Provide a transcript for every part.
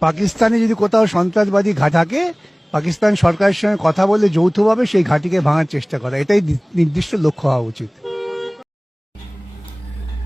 পাকিস্তানে যদি কোথাও সন্ত্রাসবাদী ঘা থাকে, পাকিস্তান সরকারের সঙ্গে কথা বলে যৌথভাবে সেই ঘাটিকে ভাঙার চেষ্টা করা। এটাই নির্দিষ্ট লক্ষ্য হওয়া উচিত।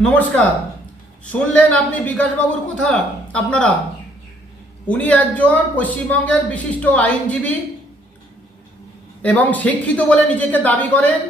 নমস্কার। শুনলেন আপনি বিকাশবাবুর কথা? আপনারা? উনি একজন পশ্চিমবঙ্গের বিশিষ্ট আইনজীবী এবং শিক্ষিত বলে নিজেকে দাবি করেন।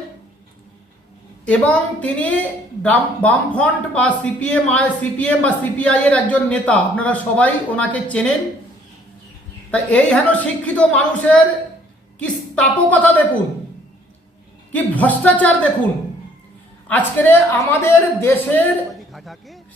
এবং তিনি বাম- বামফ্রন্ট বা সিপিএম আই সিপিএম বা সিপিআই এর একজন নেতা। আপনারা সবাই ওনাকে চেনেন। তা এই হেন শিক্ষিত মানুষের কি স্থাপকতা দেখুন? কি ভ্রষ্টাচার দেখুন? আজকের আমাদের দেশের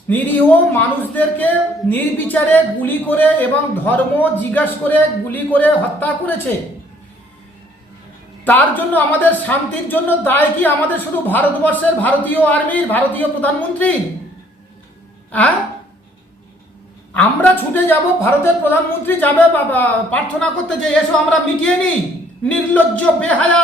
নিরীহ মানুষদেরকে নির্বিচারে গুলি করে এবং ধর্ম জিজ্ঞাসা করে, গুলি করে হত্যা করেছে। তার জন্য আমাদের শান্তির জন্য দায় কি? আমাদের শুধু ভারতবর্ষের ভারতীয় আর্মির ভারতীয় প্রধানমন্ত্রী? হ্যাঁ? আমরা ছুটে যাব, ভারতের প্রধানমন্ত্রী যাবে প্রার্থনা করতে যে এসো, আমরা মিটিয়ে নিই। নির্লজ্জ, বেহায়া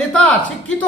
নেতা, শিক্ষিত।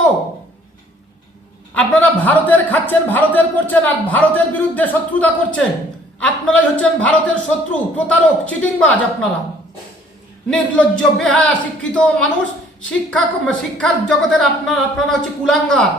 আপনারা ভারতের খাচ্ছেন, ভারতের করছেন, আর ভারতের বিরুদ্ধে শত্রুতা করছেন। আপনারাই হচ্ছেন ভারতের শত্রু, প্রতারক, চিটিংবাজ আপনারা। নির্লজ্জ, বেহায়া, শিক্ষিত মানুষ, শিক্ষা শিক্ষার জগতের আপনার, আপনারা হচ্ছে কুলাঙ্গার।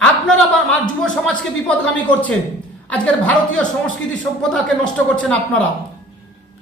আপনারা যুব সমাজকে বিপদগামী করছেন। আজকের ভারতীয় সংস্কৃতি সভ্যতাকে নষ্ট করছেন আপনারা।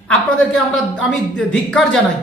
আপনাদেরকে আমরা আমি ধিক্কার জানাই।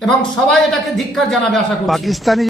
এবং সবাই এটাকে ধিক্কার জানাবে, আশা করি পাকিস্তানে